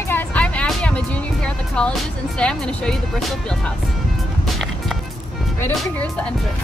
Hi guys, I'm Abby. I'm a junior here at the colleges and today I'm going to show you the Bristol Fieldhouse. Right over here is the entrance.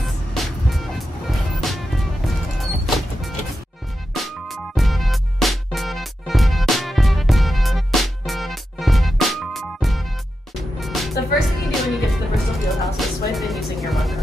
The first thing you do when you get to the Bristol Fieldhouse is swipe in using your logo.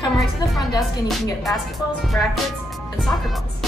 Come right to the front desk and you can get basketballs, brackets, and soccer balls.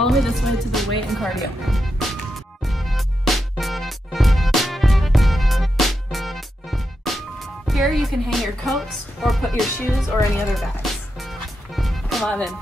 Follow me this way to the weight and cardio. Here you can hang your coats or put your shoes or any other bags. Come on in.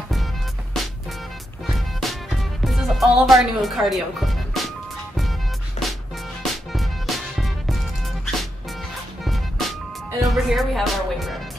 This is all of our new cardio equipment. And over here we have our weight room.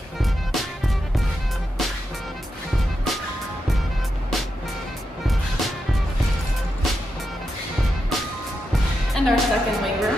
Our second weight room.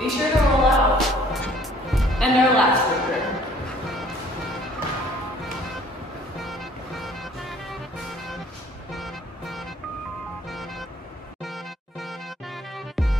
Be sure to roll out. And our last weight room.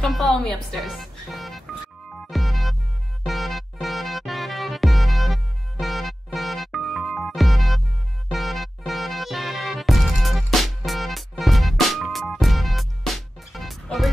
Come follow me upstairs.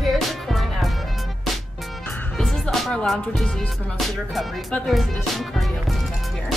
Here is the and ab. This is the upper lounge which is used for most mostly recovery, but there is additional cardio equipment up here.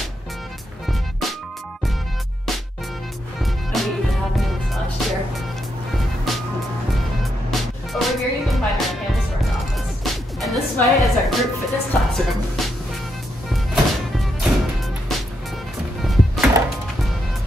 We even have a massage chair. Over here you can find our canvas work office. And this way is our group fitness classroom.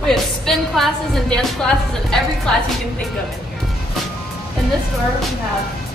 We have spin classes and dance classes and every class you can think of in here. In this door we have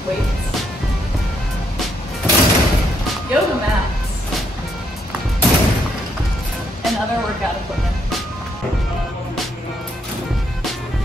workout equipment.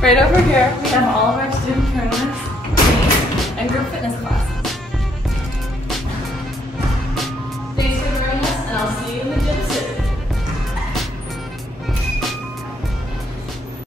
Right over here we have all of our student trainers and group fitness classes.